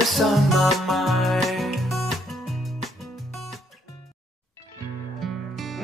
this on my mind.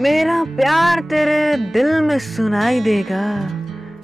मेरा प्यार तेरे दिल में सुनाई देगा।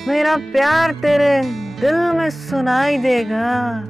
मेरा प्यार तेरे दिल में सुनाई देगा।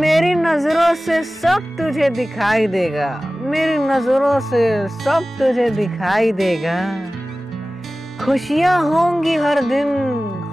मेरी नज़रों से सब तुझे दिखाई देगा। मेरी नज़रों से सब तुझे दिखाई देगा। खुशियाँ होंगी हर दिन,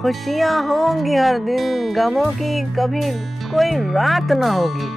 खुशियाँ होंगी हर दिन। गमों की कभी कोई रात ना होगी।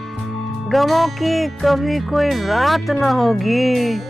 गमों की कभी कोई रात ना होगी।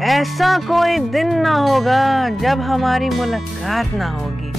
ऐसा कोई दिन ना होगा जब हमारी मुलाकात ना होगी।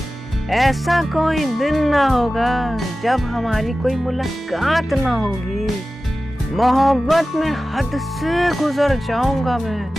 ऐसा कोई दिन ना होगा जब हमारी कोई मुलाकात ना होगी। मोहब्बत में हद से गुजर जाऊँगा मैं।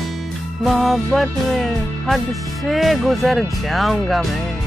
मोहब्बत में हद से गुजर जाऊँगा मैं।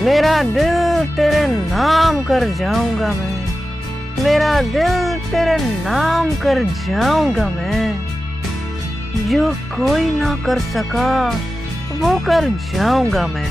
मेरा दिल तेरे नाम कर जाऊँगा मैं। मेरा दिल तेरे नाम कर जाऊँगा मैं। जो कोई ना कर सका, वो कर जाऊँगा मैं।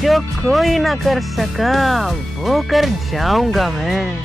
जो कोई ना कर सका, वो कर जाऊँगा मैं।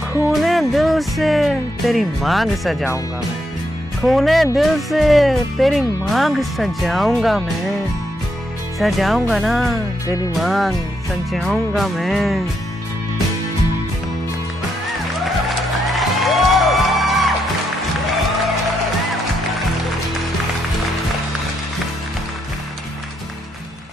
खूने दिल से तेरी मांग सजाऊँगा मैं। खूने दिल से तेरी मांग सजाऊँगा मैं। सजाऊँगा ना तेरी मांग सजाऊँगा मैं।